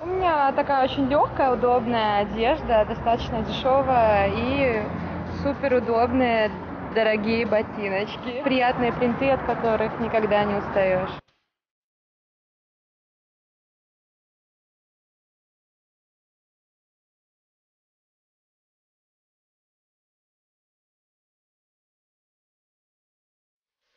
Это такая очень легкая, удобная одежда, достаточно дешевая и супер удобные, дорогие ботиночки. Приятные принты, от которых никогда не устаешь.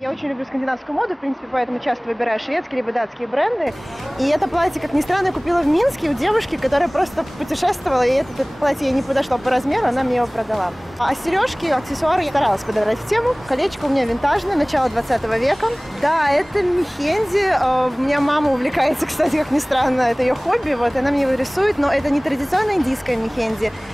Я очень люблю скандинавскую моду, в принципе, поэтому часто выбираю шведские либо датские бренды. И это платье, как ни странно, я купила в Минске у девушки, которая просто путешествовала, и это, это платье ей не подошло по размеру, она мне его продала. А сережки, аксессуары я старалась подобрать в тему. Колечко у меня винтажное, начало 20 века. Да, это Мехенди. Э, У меня мама увлекается, кстати, как ни странно, это ее хобби, вот, она мне его рисует, но это не традиционная индийская Мехенди.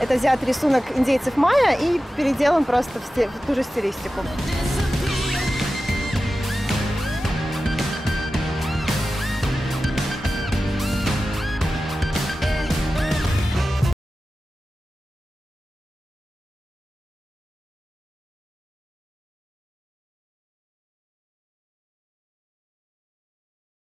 Это взят рисунок индейцев майя и переделан просто в, в ту же стилистику.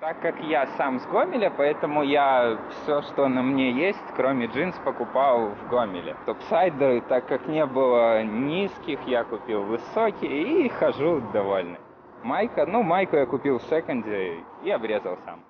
Так как я сам с Гомеля, поэтому я все, что на мне есть, кроме джинс, покупал в Гомеле. Топсайдеры, так как не было низких, я купил высокие и хожу довольный. Майка, ну майку я купил в секонде и обрезал сам.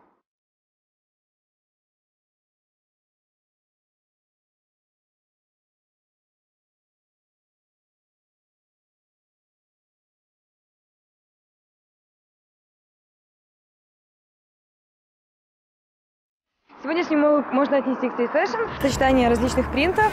Сегодняшний мол можно отнести к street fashion, сочетание различных принтов.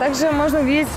Также можно увидеть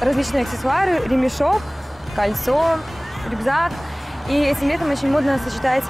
различные аксессуары, ремешок, кольцо, рюкзак. И этим летом очень модно сочетать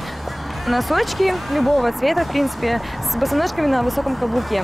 носочки любого цвета, в принципе, с босоножками на высоком каблуке.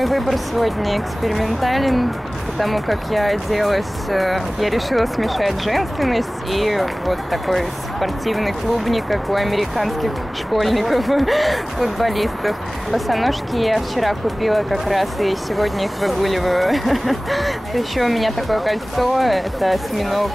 Мой выбор сегодня экспериментален, потому как я оделась, э, я решила смешать женственность и вот такой спортивный клубник, как у американских школьников, футболистов. Босоножки я вчера купила как раз и сегодня их выгуливаю. Еще у меня такое кольцо, это осьминог.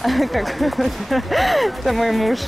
Как это мой муж.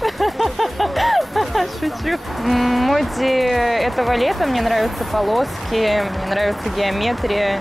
В моде этого лета мне нравятся полоски, мне нравится геометрия.